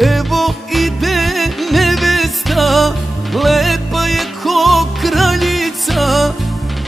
Evo ide nevesta Lepa je ko kraljica.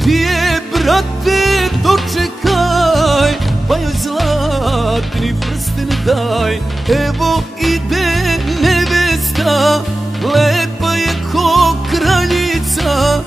Ti je brate dočekaj Pa joj zlatni prsten daj. Evo ide nevesta Lepa je ko kraljica.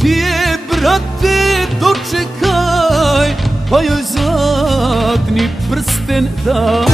Ti je brate dočekaj Pa joj zlatni prsten daj.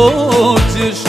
шутишь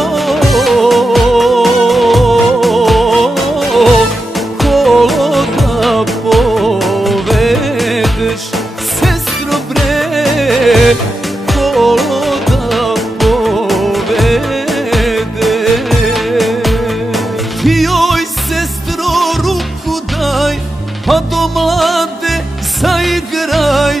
mlade zaigraj.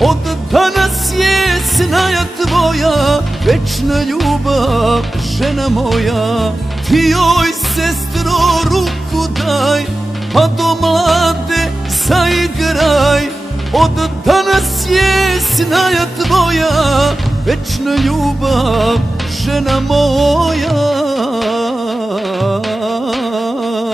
Od danas je snaja tvoja Večna ljubav, žena moja. Ti joj sestro ruku daj Pa do mlade zaigraj. Od danas je snaja tvoja Večna ljubav, žena moja